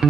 If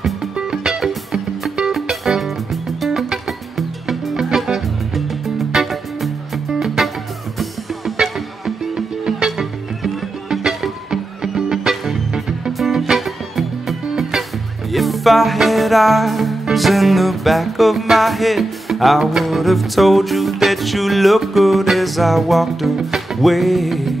I had eyes in the back of my head, I would have told you that you look good as I walked away.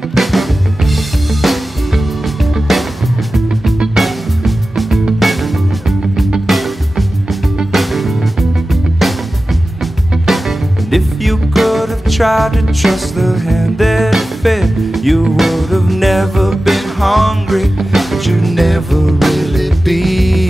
You could have tried to trust the hand that fed, you would have never been hungry, but you never really be.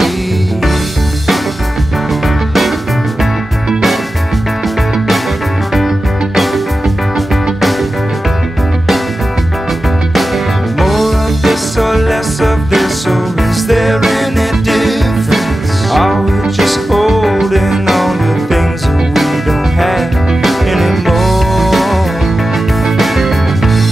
More of this or less of this,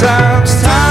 Sometimes time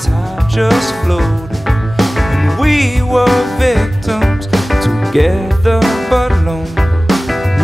time just flowed. And we were victims together but alone.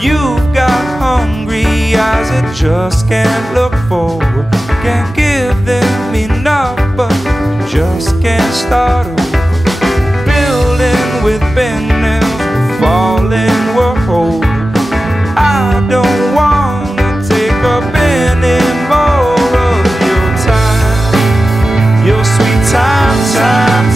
You've got hungry eyes that just can't look forward. Can't give them enough, but just can't start over. Building with bending.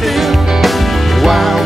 still. Wow.